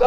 The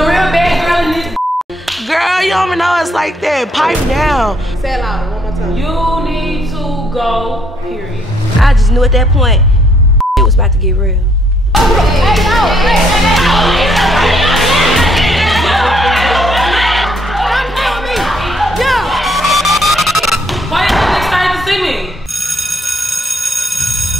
real bad girl in this. Girl, you don't even know it's like that. Pipe down. Say it louder one more time. You need to go. Period. I just knew at that point it was about to get real. Why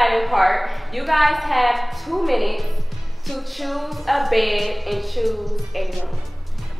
exciting part. You guys have two minutes to choose a bed and choose a room.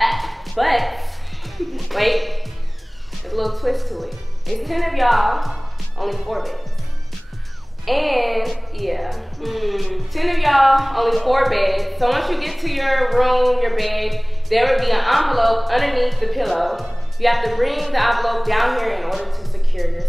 Ah, but, wait, there's a little twist to it. It's 10 of y'all, only four beds. And, yeah, hmm, 10 of y'all, only four beds. So once you get to your room, your bed, there will be an envelope underneath the pillow. You have to bring the envelope down here in order to secure your.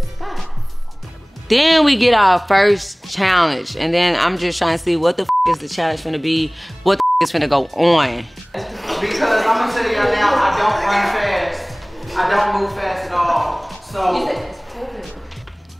Then we get our first challenge, and then I'm just trying to see what the f- is the challenge gonna be, what the f- is gonna go on. Because I'm gonna tell y'all now, I don't run fast. I don't move fast at all. So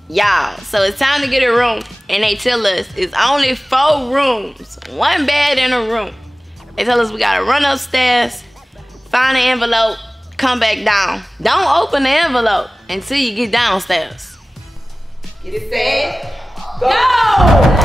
Y'all, so it's time to get a room, and they tell us it's only four rooms, one bed in a room. They tell us we gotta run upstairs, find an envelope, come back down. Don't open the envelope until you get downstairs. Get it set, So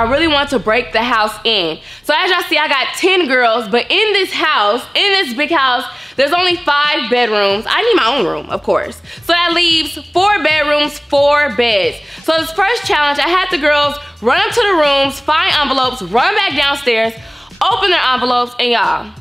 I really want to break the house in. So as y'all see, I got 10 girls, but in this house, in this big house, there's only five bedrooms. I need my own room, of course. So that leaves four bedrooms, four beds. So this first challenge, I had the girls run up to the rooms, find envelopes, run back downstairs, open their envelopes, and y'all,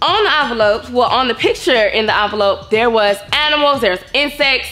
on the envelopes, well, on the picture in the envelope, there was animals, there's insects.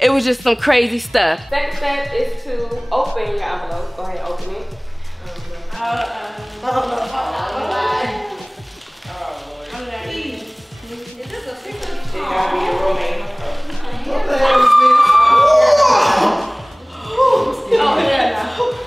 It was just some crazy stuff. Second step is to open your envelope. Go ahead, open it.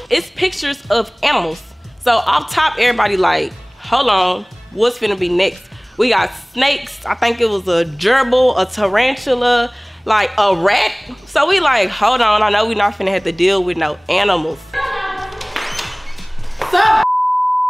it's pictures of animals. So off top, everybody like, hold on, what's gonna be next? We got snakes. I think it was a gerbil, a tarantula, like a rat. So we like, hold on, I know we not finna have to deal with no animals. Sup?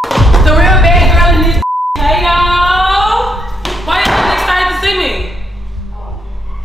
The real bad girl in this. Hey y'all. Why y'all excited to see me?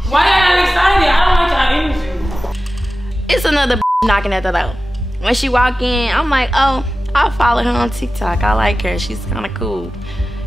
Why y'all not excited? I don't like y'all energy. it's another knocking at the door. When she walk in, I'm like, oh, I follow her on TikTok. I like her. She's kind of cool.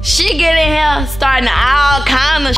She get in here starting all kind of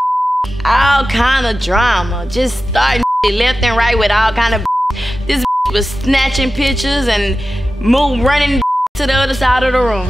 all kind of drama. Just starting left and right with all kind of This was snatching pictures and move running to the other side of the room.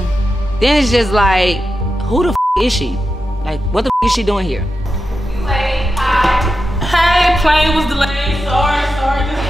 Then it's just like, who the is she? Like, what the is she doing here? Hey, plane was delayed. Sorry, sorry.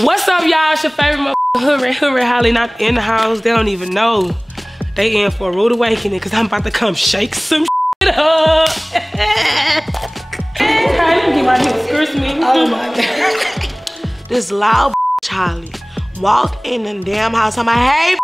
What's up, y'all? It's your favorite motherfucker, Hurry, Holly, not in the house. They don't even know. They in for a rude awakening because I'm about to come shake some shit up. okay, let me get my new excuse me. Oh my god. this loud Charlie walk in the damn house. I'm like, hey,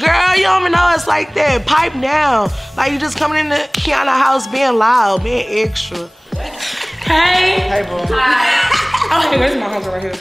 girl, you don't even know it's like that. Pipe down. Like you just coming in the Kianna house being loud, being extra. Hey. Hey, bro. Oh, hey, where's my homegirl right here?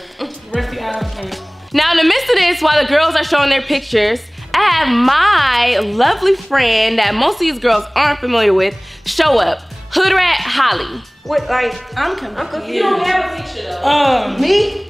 Where's the eyes? Now, in the midst of this, while the girls are showing their pictures, I have my lovely friend that most of these girls aren't familiar with show up. Hood Rat Holly. What, like, I'm confused. You don't have a picture though. Um, Me?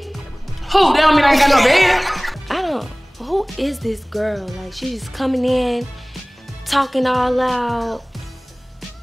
Who? That don't mean I ain't got no bed. I don't. Who is this girl? Like she's just coming in, talking all loud,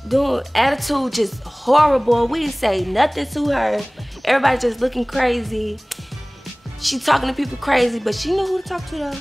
doing attitude just horrible. We didn't say nothing to her. Everybody just looking crazy. She talking to people crazy, but she knew who to talk to though.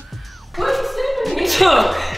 What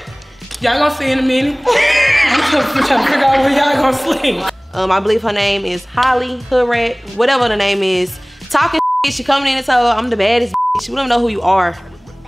Y'all gonna see in a minute. I'm I'm trying to figure out where y'all gonna sleep. Um, I believe her name is Holly Hood Rat, whatever the name is. Talking shit, she coming in and told her I'm the baddest bitch. We don't know who you are.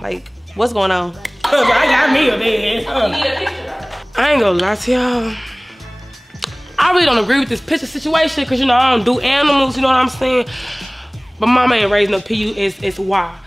Like, what's going on? I got me a bed. I ain't gonna lie to y'all. I really don't agree with this picture situation because you know I don't do animals, you know what I'm saying? But mama ain't raising no PU, it's, it's why.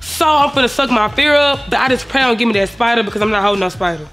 So I'm finna suck my fear up, but I just pray don't give me that spider because I'm not holding no spider.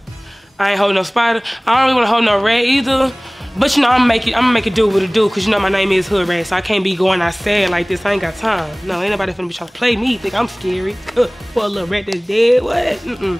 I ain't holding no spider. I don't really wanna hold no rat either. But you know, I'm make it, I'm gonna make it do what it do, cause you know my name is Hood Rat, so I can't be going outside like this. I ain't got time. No, ain't nobody finna be trying to play me. Think I'm scary. For a little rat that's dead. What? Mm-mm.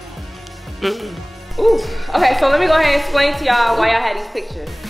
Mm-mm. Ooh. Okay, so let me go ahead and explain to y'all why y'all had these pictures.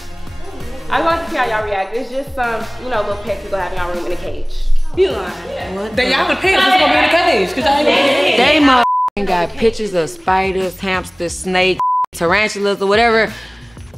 I want to see how y'all react. It's just some, you know, little pets you go have in your room in a cage. You lying. They y'all the pets that's gonna be in the cage, cause y'all ain't They motherfucking got pictures of spiders, hamsters, snakes, tarantulas, or whatever.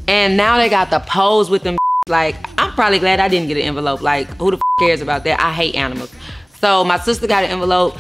And now they got the pose with them. Like, I'm probably glad I didn't get an envelope. Like, who the f cares about that? I hate animals. So my sister got an envelope.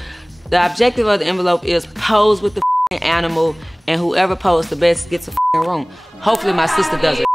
The objective of the envelope is pose with the f animal, and whoever posed the best gets a f room. Hopefully my sister does it.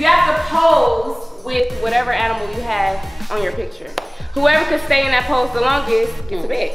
You have to pose with whatever animal you have on your picture. Whoever can stay in that pose the longest gets a bed.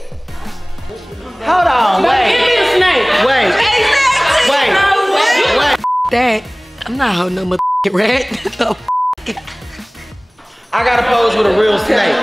Hold on, wait, Give me a snake. wait, wait, wait. That I'm not holding no motherfucking rat. No. I gotta pose with a real snake.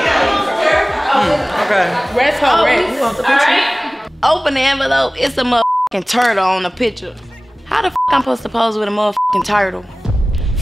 Hmm, okay. Rats hold rats. Open the envelope. It's a motherfucking turtle on the picture. How the fuck I'm supposed to pose with a motherfucking turtle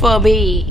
for a bed?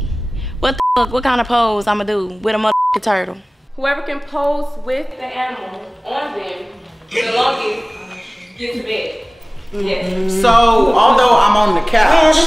What the fuck? What kind of pose I'ma do with a motherfucking turtle? Whoever can pose with the animal on them the longest gets a bed. Yes. So, although I'm on the couch,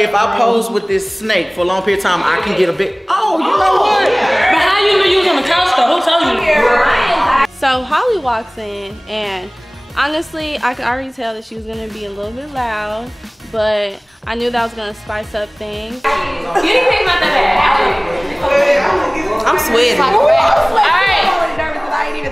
if I pose with this snake for a long period of time, I can get a bit. Oh, you know oh, what? But how you know you was on the couch though? Who told you? So Holly walks in, and honestly, I could already tell that she was gonna be a little bit loud, but I knew that was gonna spice up things. Guinea pig's not think about that bad. I'm sweating. All right.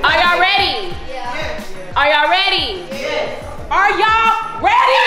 Are y'all ready? Yeah. Are y'all ready? Yes. Are y'all ready?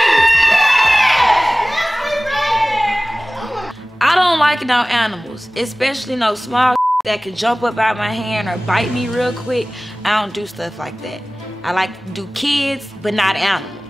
I don't like no animals, especially no small that can jump up out my hand or bite me real quick. I don't do stuff like that. I like to do kids, but not animals.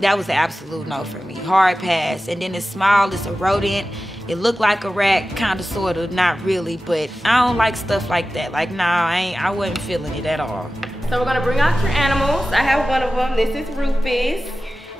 That was an absolute no for me. Hard pass. And then it's small, it's a rodent. It looked like a rat, kind of, sort of, not really, but I don't like stuff like that. Like, nah, I ain't, I wasn't feeling it at all. So we're gonna bring out your animals. I have one of them. This is Rufus.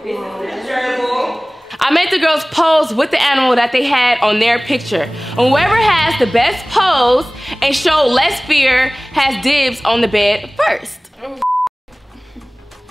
This is the gerbil. I made the girls pose with the animal that they had on their picture. And whoever has the best pose and show less fear has dibs on the bed first.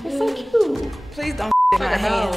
It's so cute. Please don't in my hands.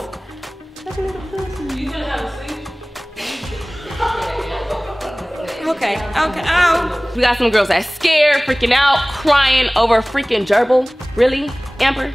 Okay, okay, oh. We got some girls that's scared, freaking out, crying over a freaking gerbil. Really, Amber?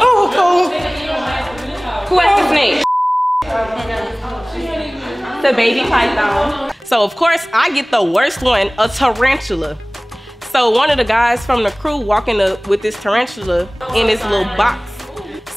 Oh, Who has the snake? The baby python. So of course I get the worst one, a tarantula. So one of the guys from the crew walking up with this tarantula in this little box.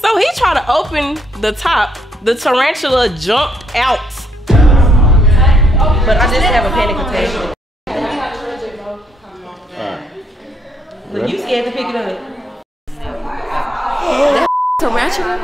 So he tried to open the top. The tarantula jumped out. But I just have a panic attack. Look, you scared to pick it up. that Tarantula.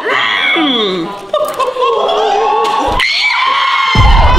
Hmm.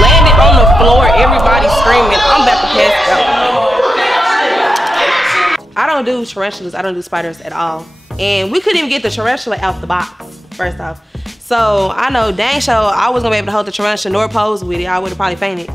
Landed on the floor, everybody screaming. I'm about to pass out. I don't do tarantulas. I don't do spiders at all. And we couldn't even get the tarantula out the box, first off. So I know dang show I was gonna be able to hold the tarantula nor pose with it. I would have probably fainted.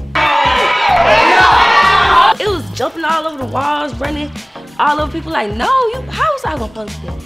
It was jumping all over the walls, running all over people like, no, you, how was I gonna post this?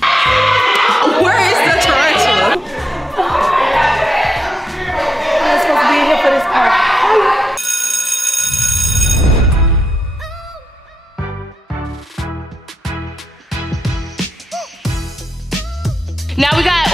Where is the tarantula?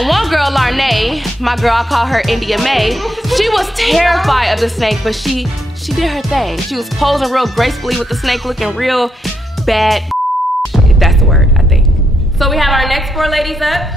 One girl, Larnay, my girl, I call her India May. She was terrified of the snake, but she she did her thing. She was posing real gracefully with the snake, looking real bad. If that's the word, I think. So we have our next four ladies up.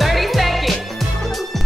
30 seconds.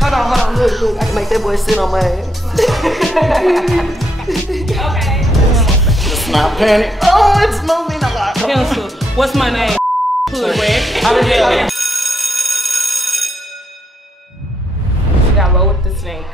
Hold on, hold on, look. look, look, I can make that boy sit on my ass. Okay. Let's not panic. Oh, it's moving a lot. Pencil. What's my name? Hood rat. She got low with the snake.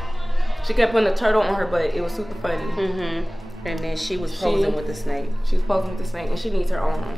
She kept putting a turtle on her butt. It was super funny. Mm-hmm. And then she was posing with the snake. She was posing with the snake, and she needs her own.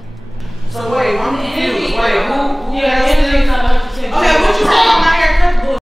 So wait, I'm confused. Wait, who? Yeah, Okay, what you say on my haircut?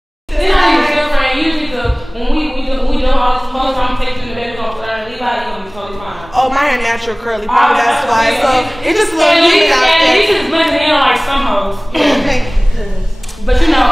My hair natural curly. Probably oh, that's why. So it just looks At humid least, out at least it's blending in like some hoes. Thank you. But you know,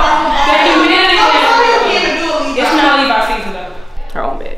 the humidity, I'm sorry you can't do it. it's not Levi season though. Her own bed.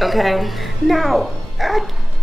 Okay. Now, I,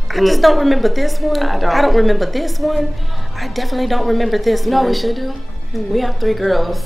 I just mm. don't remember this one. I don't. I don't remember this one. I definitely don't remember this You know one. what we should do? Hmm. We have three girls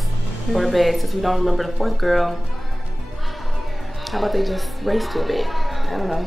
for a bed since we don't remember the fourth girl. How about they just race to a bed? I don't know.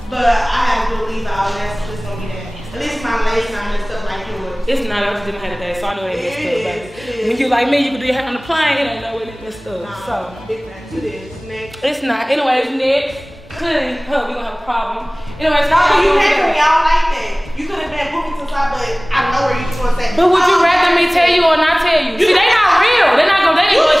But I have to believe all that's just gonna be that. At least my legs not messed up like yours. It's not. I just didn't have a day, so I know it messed It up. is, it is. When you like me, you can do your hair on the plane. Ain't no way it messed up. So Big facts. It is. Next. it's not. Anyways, next. Clearly, huh, we gonna have a problem. Anyways, No, you you came me. I don't like that. You could have been me to side, but I know where you want to say. But would you oh, rather me tell you or not tell you? See, they not real. They're not gonna. They ain't gonna let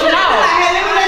you know.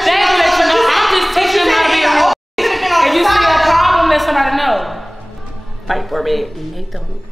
They ain't gonna let you know. I'm just teaching them how to be a. If you see let somebody know. Fight for a bed. Make them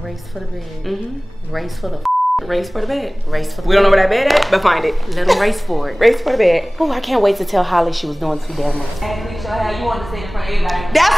race for the bed. Mm-hmm. Race for the Race for the bed. race for the bed. We don't know where that bed at, but find it. Let them race for it. Race for the bed. Oh, I can't wait to tell Holly she was doing too damn much. That's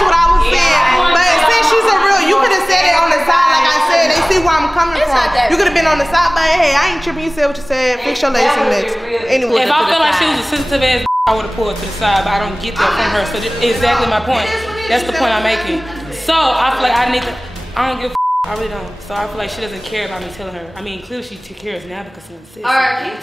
what I was saying. But since she's a real, you could have said it on the side, like I said. They see where I'm coming it's from. You could have been on the side, but hey, I ain't tripping. You said what you said. Fix your lace next. Anyway. If I feel like she was a sensitive ass, I would have pulled to the side, but I don't get that from her. So that's exactly my point. That's the point I'm making. So I feel like I need to. I don't give. a I really don't. So I feel like she doesn't care about me telling her. I mean, clearly she t- cares now because I'm sis. I don't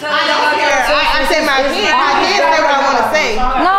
care. I, I said my opinion. I did say what I want to say. No,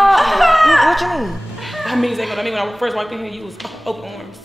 what you mean? I mean, exactly what I mean. When I first walked in here, you was open arms.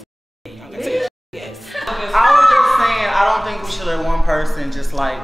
I'm gonna tell you, yes. I was just saying, I don't think we should let one person just like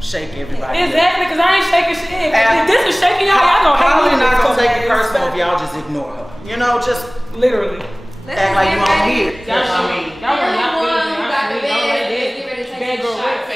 shake everybody. Exactly, because I ain't shaking shit. If this is shaking y'all, y'all gonna hate Probably me. not gonna take it bad. personal if y'all just ignore her. You know, just Literally. act like you don't hear. Y'all I mean, Y'all gonna knock me in. I really don't like that. Bad girl wet.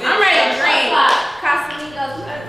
I'm ready to drink.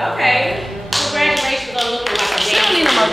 Okay. Congratulations on looking like a damn.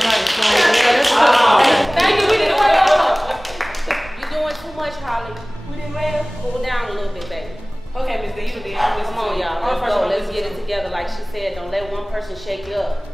Thank you. We did it well. You're doing too much, Holly. We didn't well. Cool down a little bit, baby. Okay, Miss D, you did. Come on, y'all. Let's go. Let's get it together. Like she said, don't let one person shake you up.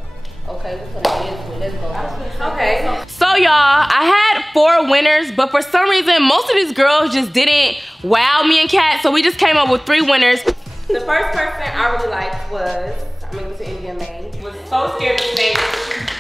Okay, we're gonna get into it. Let's go. Okay. So y'all, I had four winners, but for some reason, most of these girls just didn't wow me and Kat, so we just came up with three winners. The first person I really liked was, I'm gonna give it to India May. Was so scared of snakes,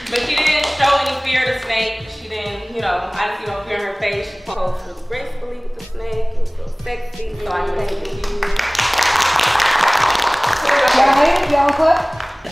but she didn't show any fear of the snake. She didn't, you know, I didn't see no fear in her face. She posed gracefully with the snake. It was so sexy. So I give it to you.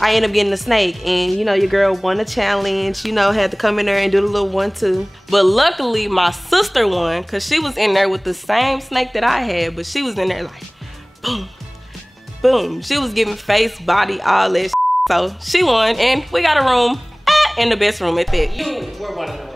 I ended up getting a snake, and you know, your girl won a challenge. You know, had to come in there and do the little one two. But luckily, my sister won because she was in there with the same snake that I had, but she was in there like, boom, boom. She was giving face, body, all that. Shit. So she won, and we got a room in the best room at that. You were one of the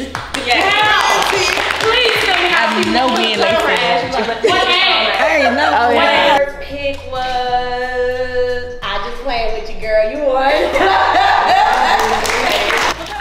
winners. Please tell me how I know we ain't like What ad? Hey, no. My first oh, pick was, I just playing with you, girl. You won.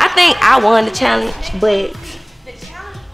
I think I won the challenge, but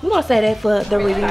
we gonna say that for the review.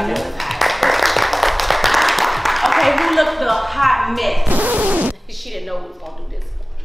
okay, who looked the hot mess? she didn't know we was gonna do this.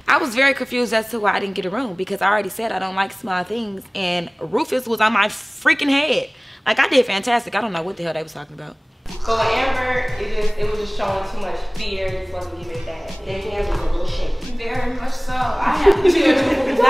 I was very confused as to why I didn't get a room because I already said I don't like small things, and Rufus was on my freaking head. Like I did fantastic. I don't know what the hell they was talking about. So with Amber, it just it was just showing too much fear. It just wasn't giving that. That hand was a little shaky. Very much so. I have children. the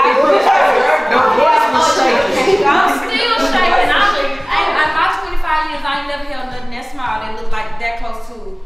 voice was shaking. I'm still shaking. I'm, I, in my 25 years, I ain't never held nothing that small that looked like that close to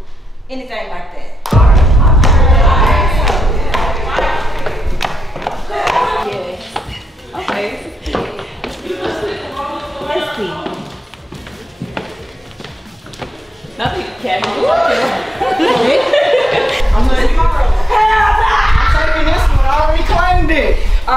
anything like that.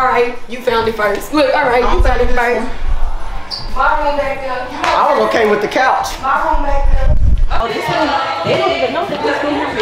Taking this one. I already claimed it. I right, you found it first. Look, all right, you found it first. My room back there. I was okay with the couch. My room back there. Oh, this one, they don't even know that this one here.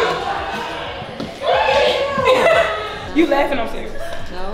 You laughing, I'm serious. No,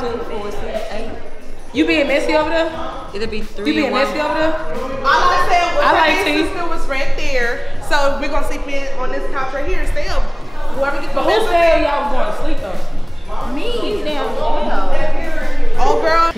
two, four, six, eight. You being messy over there? It'll be three. You being one. messy over there? All I said was I like big tea. sister was right there. So we're gonna sleep in on this couch right here and stay up. Whoever gets But the who best said y'all was going to sleep though? Me, damn well. Oh girl.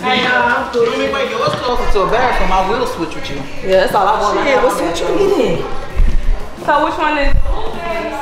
Hey, uh, you mean wait, yours closer to a bathroom? I will switch with you. Yeah, that's all I want. Yeah, what's what you need? So which one is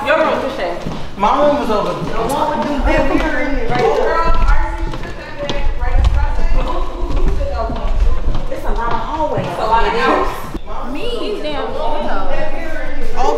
your room, Krishan? My room is over. Me,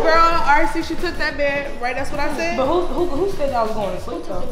girl, RC, she took that bed. Right, that's what I said. But who who who said y'all was going to sleep though?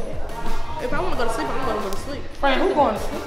If I wanna go to sleep, I'm gonna go to sleep. Friend, who going to sleep?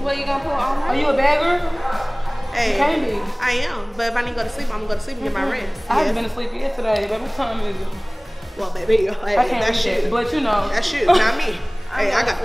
What you gonna put on Are you a bagger? Hey, can't be. I am. But if I didn't go to sleep, I'm gonna go to sleep and get my mm-hmm. rest. I haven't been asleep yesterday, but what time is it? Well, baby, hey, I can't that's that, you. but you know. That's you, not me. Hey, I got.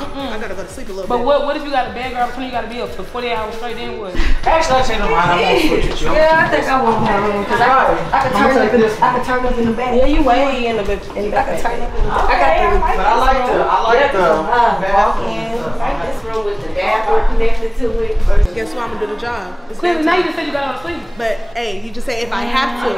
I gotta go to sleep a little But bit. what what if you got a bad girl opportunity? You got to be up for 48 hours straight. Then what? Actually, I changed my mind. I won't switch with you. Yeah, I think I want my room because I, I can turn up in the, I can turn up in the back. Yeah, you way in the in the I can turn up in the back. I got the. But I like the, I like the uh, bathroom. Like this room with the bathroom connected to it. Guess what? I'm gonna do the job. It's Clearly, now you just said you got to sleep. But hey, you just say if I have to.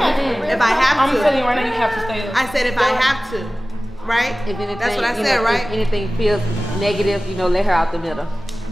If I have to. I'm telling you right now, you have to stay up. I said if I have to. Right? If anything, That's what I said, know, right? If anything feels negative, you know, let her out the middle.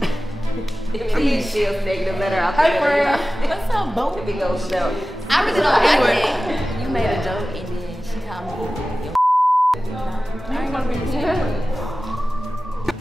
if anything feels negative, let her out the Hey, middle. friend. What's up, boo? If it goes down. I really don't like that. You made a joke and then she called me.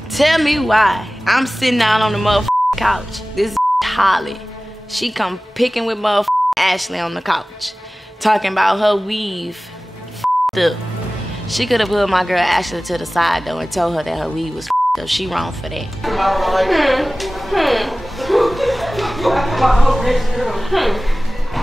Tell me why I'm sitting down on the motherfucking couch. This is Holly, she come picking with motherfucking Ashley on the couch, talking about her weave f***ed up. She could have put my girl Ashley to the side though and told her that her weave was f***ed up. She wrong for that.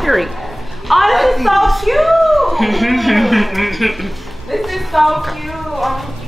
Period. Oh, this is so cute. this is so cute.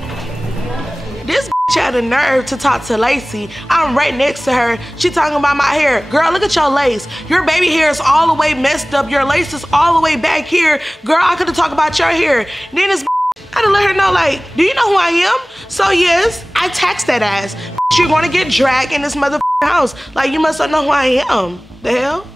This bitch had the nerve to talk to Lacey. I'm right next to her. She talking about my hair. Girl, look at your lace. Your baby hair is all the way messed up. Your lace is all the way back here. Girl, I could have talked about your hair. Then this bitch, I had to let her know, like, do you know who I am? So yes, I text that ass. You're gonna get dragged in this mother house. Like, you must not know who I am. The hell?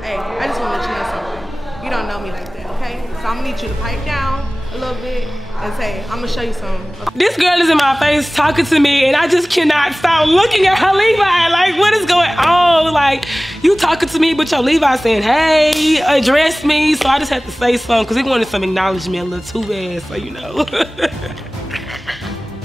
Hey, I just wanna let you know something. You don't know me like that, okay? So I'm gonna need you to pipe down a little bit and say, I'm gonna show you something. This girl is in my face talking to me, and I just cannot stop looking at her Levi. Like, what is going on? Like, you talking to me, but your Levi saying, "Hey, address me." So I just had to say something because he wanted some acknowledgement a little too bad. So you know.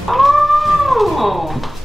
Oh.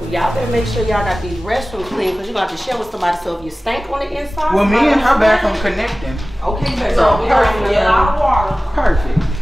Well, y'all better make sure y'all got these restrooms clean because you're going to have to share with somebody. So if you stank on the inside, Well, me and her bathroom connecting. Okay, baby. So, we got perfect.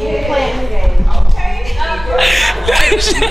A lot of water. Perfect.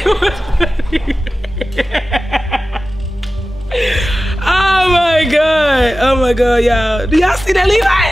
oh my god! Oh my god, y'all! Do y'all see that Levi?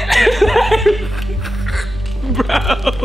Bro.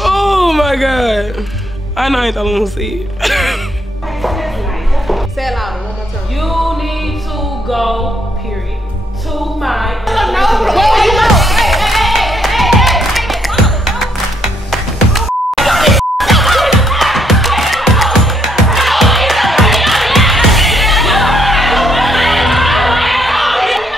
Oh my god! I know I ain't the only one see it. Say it louder, one more time. You need to go,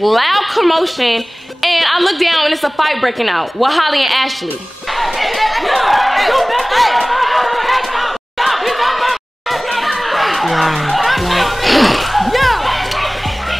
loud commotion, and I look down and it's a fight breaking out with Holly and Ashley.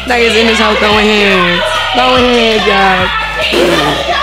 Niggas in this hoe throwing hands. Throwing hands, y'all.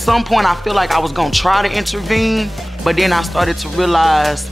Some point, I feel like I was gonna try to intervene, but then I started to realize,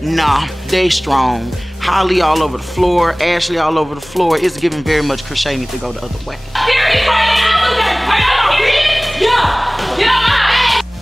nah, they strong. Holly all over the floor, Ashley all over the floor. It's giving very much crochet need to go the other way.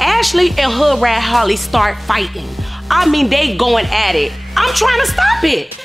Ashley and Hood Rat Holly start fighting. I mean, they going at it. I'm trying to stop it.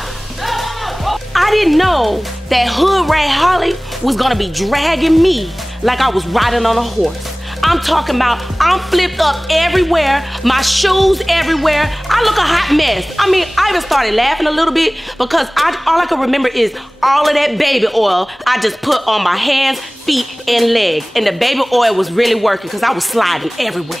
I didn't know that Hood Rat Holly was gonna be dragging me like I was riding on a horse. I'm talking about I'm flipped up everywhere, my shoes everywhere. I look a hot mess. I mean, I even started laughing a little bit because I, all I can remember is all of that baby oil I just put on my hands, feet, and legs. And the baby oil was really working because I was sliding everywhere.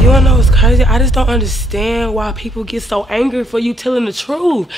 You don't know what's crazy? I just don't understand why people get so angry for you telling the truth.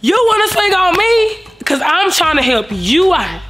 You wanna swing on me? Cause I'm trying to help you out.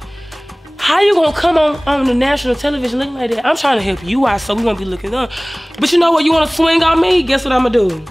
How you gonna come on, on the national television looking like that? I'm trying to help you out, so we gonna be looking up. But you know what? You wanna swing on me? Guess what I'm gonna do?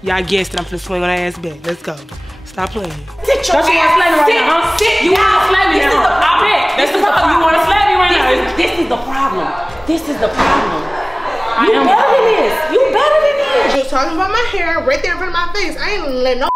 Y'all guessed it. I'm gonna swing on that ass back. Let's go. Stop playing. Sit your Don't you wanna ass- slap me right sit- now, huh? sit You wanna slap me This now, is the? I bet. That's the problem. You wanna slap me right this now. Is, this is the problem. This is the problem. I you am- better than this. You better than this. She was talking about my hair right there in front of my face. I ain't let no.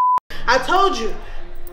I told you.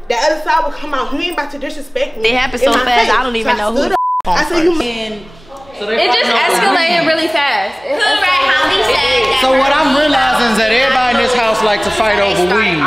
The other side will come out. You ain't about to disrespect me. It happened so fast, face. I don't even So know stood who- up. I said you. It just escalated really fast. It Hood Rat Holly said. So what I'm realizing is that everybody in this house like to fight over weed.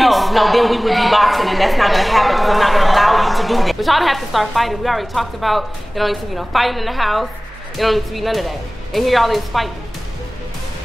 No, no, then we would be boxing, and that's not gonna happen because I'm not gonna allow you to do that. But y'all don't have to start fighting. We already talked about it don't need to be no fighting in the house. It don't need to be none of that. And here y'all is fighting.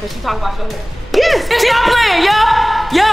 Cause she talking about your hair. Yes. Stop playing, yo. Yo.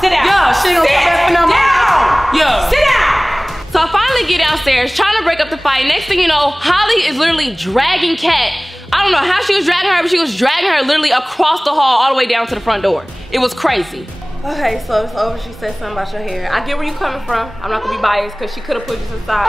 Sit down. Yo, she don't Sit come back for no more. down. Yo. Sit down. So I finally get downstairs, trying to break up the fight. Next thing you know, Holly is literally dragging Kat. I don't know how she was dragging her, but she was dragging her literally across the hall all the way down to the front door. It was crazy. Okay, so it's over. She said something about your hair. I get where you're coming from. I'm not gonna be biased because she could have put you to the side.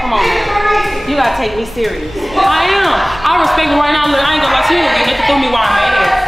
Come on, man. You gotta take me serious. I am. I respect you right now. Look, I ain't gonna lie to you. You get through me while I'm mad.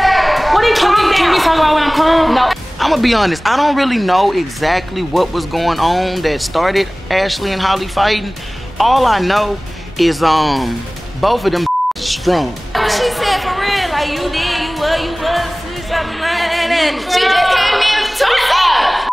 What are you Can talking we, can we talk about when I'm calm? No. I'm gonna be honest. I don't really know exactly what was going on that started Ashley and Holly fighting. All I know is um both of them strong. What She said for real, like you did, you were, you was, something like that. She just came in two seconds.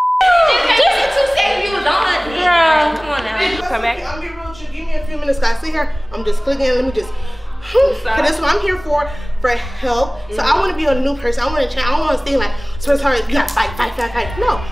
Just in two seconds you was on. Girl, come on now. Come back. I'm being real with you. Give me a few minutes. Guys, see here. I'm just clicking. Let me just. Cause that's what I'm here for, for help. So I want to be a new person. I want to change. I don't want to stay like, so it's hard. You gotta fight, fight, fight, fight. No.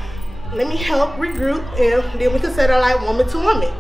Let me help regroup, and then we can settle like woman to woman.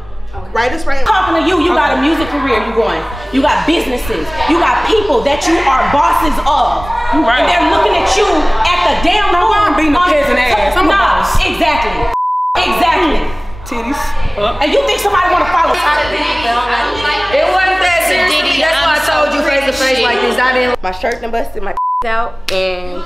Right is right. Talking to you, you got a music career you going. You got businesses. You got people that you are bosses of. right. And they're looking at you at the damn No, door. I'm being a on- peasant ass. I'm a boss. exactly. Exactly. Titties. Up. And you think somebody wanna follow? It wasn't that serious. That's why I told you face to face like this. I didn't. My shirt done busted, my out, and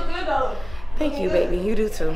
thank you, baby. You do too.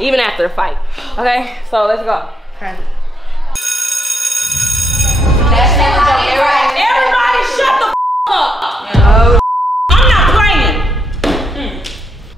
Even after the fight. Okay, so let's go. Everybody shut the f- up. Oh. I'm not playing. Hmm.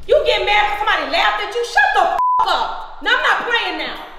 You get mad because somebody laughed at you? Shut the up. No, I'm not playing now.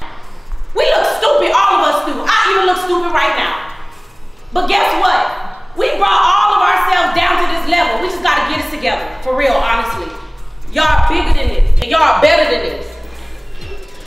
We look stupid, all of us do. I even look stupid right now. But guess what? We brought all of ourselves down to this level. We just gotta get it together. For real, honestly. Y'all bigger than this. And y'all better than this.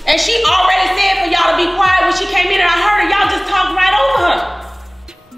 And she already said for y'all to be quiet when she came in and I heard her. Y'all just talked right over her.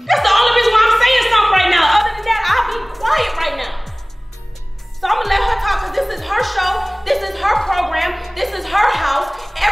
That's the only reason why I'm saying something right now. Other than that, I'll be quiet right now. So I'm gonna let her talk because this is her show,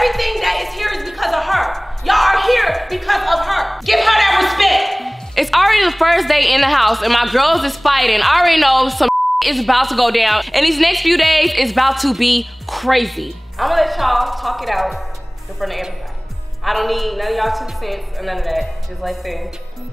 Everything that is here is because of her. Y'all are here because of her. Give her that respect. It's already the first day in the house and my girls is fighting. I already know some is about to go down. And these next few days is about to be crazy. I'm gonna let y'all talk it out in front of everybody. I don't need none of y'all two cents or none of that. Just let them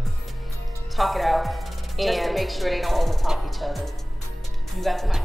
talk it out. And Just to make sure they don't overtalk each other. You got the mic.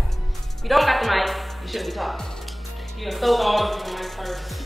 if you don't got the mic, you shouldn't be talking. Yeah, so all of my first.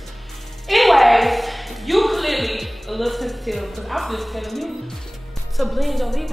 Anyways, you clearly a little sensitive because I'm just telling you to blend your in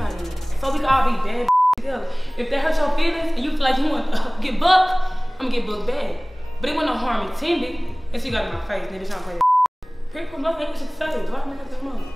so we can all be bad together. If that hurts your feelings and you feel like you want to uh, get bucked, I'm gonna get bucked bad. But it wasn't no harm intended. And she got in my face, nigga trying to play that. Pretty cool, nothing what you say. Why am I not come on?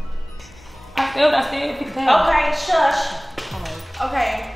I said what I said. Pick it down. Okay, shush. Okay.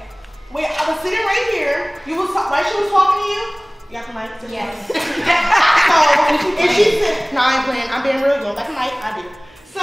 Wait, I was sitting right here. You was right? She was talking to you. You got the mic. Yes. so and she said, "No, I ain't playing. I'm being real. You got the mic. I do." So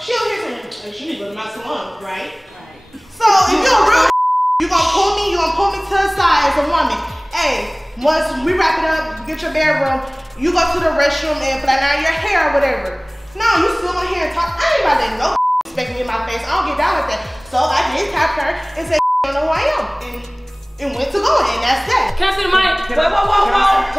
she over here saying, "She need to go to my salon, right?" Right. So if you're a real, You gonna pull me, you gonna pull me to the side as a woman. Hey, once we wrap it up, get your bedroom, you go to the restroom and flat out your hair or whatever. No, you still on here and talk. I ain't about to let no expect me in my face. I don't get down with that. So I did tap her and said, you don't know who I am. And, and went to go and that's that. Can I see the mic? Whoa, whoa, whoa, whoa.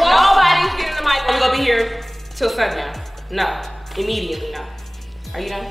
What? Nobody's getting the mic. We're gonna be here till sundown. No, immediately no. Are you done?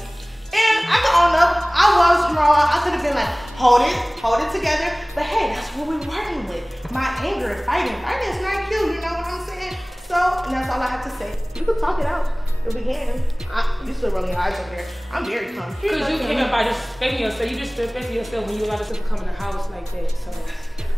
And I can own up, I was wrong. I could have been like, hold it, hold it together. But hey, that's what we're working with. My anger and fighting. Fighting is not cute, you know what I'm saying? So, and that's all I have to say. You can talk it out if we can. I, you still rolling your eyes over there. I'm very calm. Because you came up by just disrespecting yourself. You just disrespecting yourself when you allowed yourself to come in the house like that. So,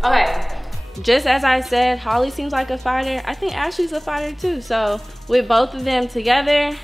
Okay. Just as I said, Holly seems like a fighter. I think Ashley's a fighter too. So with both of them together,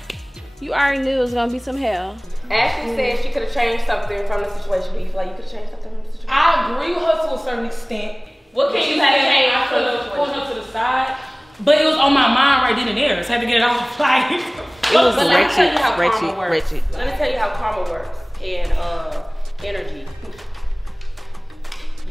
you already knew it was gonna be some hell. Ashley said she could have changed something from the situation. Do you feel like you could have changed something from the situation? I agree with her to a certain extent. What can you say? I from could have pulled her to the side. But it was on my mind right then and there. So I had to get it off. Like, It was but let me tell you how wretched, karma works. wretched. Let me tell you how karma works and uh, energy.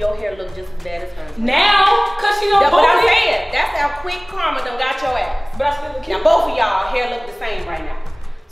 Your hair look just as bad as hers. now, because she don't That's what I'm it. saying. That's how quick karma done got your ass. But I still look cute. Now both of y'all hair look the same right now.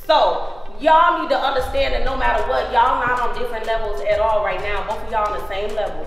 So y'all need to understand that no matter what, y'all not on different levels at all right now. Both of y'all on the same level.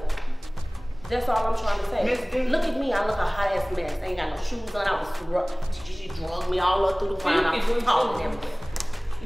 That's all I'm trying to say. Look at me, I look a hot ass mess. I ain't got no shoes on. I was drug. She drugged me all up through the front. I You can was do all it. everywhere.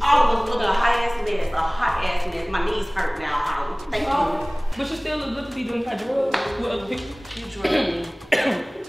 All of us look a hot ass mess, a hot ass mess. My knees hurt now, Holly. Thank you. But you still look good to be doing kind of drugs with other people. You drugged me.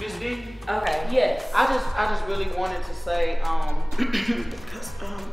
Miss D, Okay. Yes. I just I just really wanted to say, um, because um,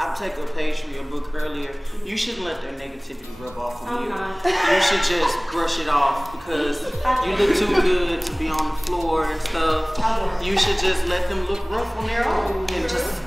I've taken a page from your book earlier. You shouldn't let their negativity rub off on you. You should just brush it off because you look too good to be on the floor and stuff. You should just let them look rough on their own and just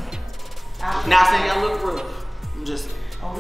not saying y'all look rough. I'm just oh,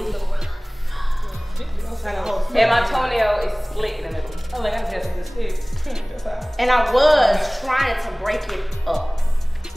And my toenail is split in the middle. Oh, like I just had some mistakes. That's all. And I was trying to break it up.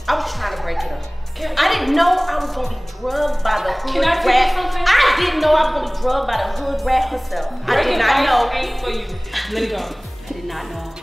I was trying to break it up. I didn't know I was gonna be drugged by the hood Can I tell you rat. something? I didn't know I was gonna be drugged by the hood rat herself. I did not know. Ain't for you. Let it go. I did not know.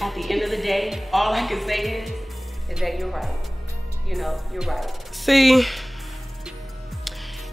At the end of the day, all I can say is, is that you're right. You know, you're right. See,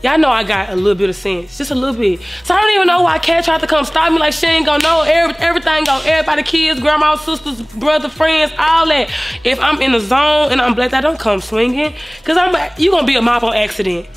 y'all know I got a little bit of sense, just a little bit. So I don't even know why Cat tried to come stop me. Like she ain't gonna know every, everything. Go everybody, kids, grandma, sisters, brother, friends, all that. If I'm in the zone and I'm blessed, I don't come swinging, cause I'm you gonna be a mop on accident.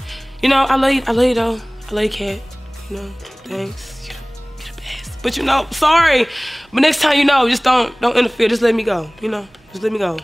You know, I love you, I love you though. I love you, Cat. You know, thanks. You're you're the best. But you know, sorry. But next time you know, just don't don't interfere. Just let me go. You know, just let me go.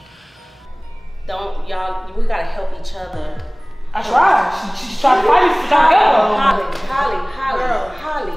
Don't y'all. We gotta help each other. I tried. She, she tried to fight me. She tried to help. Holly, Holly, Holly, Holly.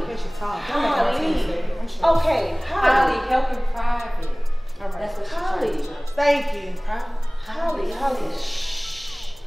Holly. Okay, Holly. helping private. That's what Holly. Thank you. Holly, Holly. Shh.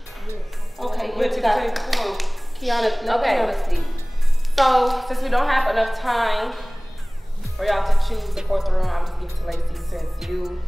Okay, Wait, you got a come on. Kianna, let Okay. Kianna speak. So, since we don't have enough time for y'all to choose the fourth room, I'm just giving to Lacey since you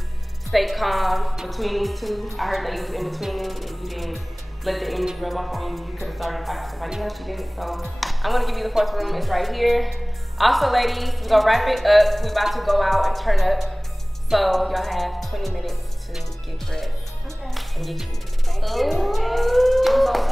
stayed calm between these two. I heard that you was in between them and you didn't let the energy rub off on you. You could have started a fight with somebody else. You didn't. So, I'm gonna give you the fourth room. It's right here. Also, ladies, we're gonna wrap it up. We're about to go out and turn up. So, y'all have 20 minutes to get dressed. Okay. And get cute.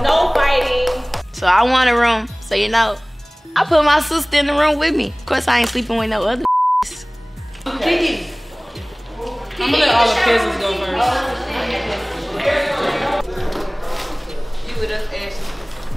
No fighting. So I want a room. So you know, I put my sister in the room with me. Of course, I ain't sleeping with no other. I'm gonna let all the peasants go first. You with us, Ashley.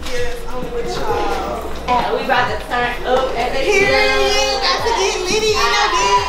Yes, I'm with y'all. we about to turn up at the Period. Got to get litty in a bit.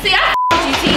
See, I f- you, T.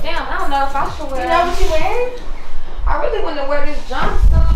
Damn, I don't know if I should wear You know what you wearing? I really want to wear this jumpsuit.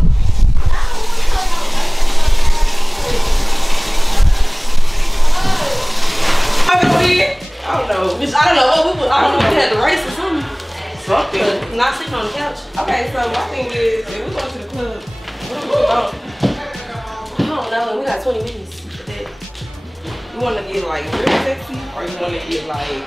Not sleeping on the couch. Okay, so my thing is, if we go to the club, what are we doing? Oh. I don't know. We got 20 minutes. for. You want to get like real sexy, or you want to get like,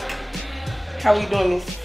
how we doing this?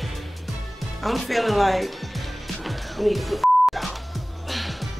I'm feeling like We need to put out.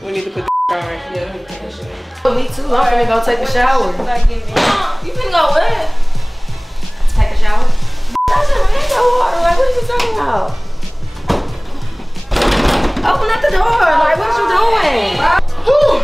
We need to put on. Yeah, let me put that shit in. Me too. I'm finna go take a shower. You finna go what? Take a shower. That's a rainbow water. Like, what are you talking about? Open up the door. Like, what you doing? Whew.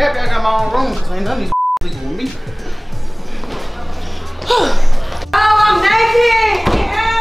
Happy I got my own room because ain't none of these sleeping with me. Oh, I'm naked.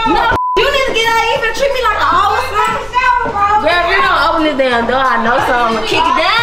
No, you need to get out. You finna treat me like a hoe or something. Girl, if you don't open this damn door, I know so I'm gonna kick it down.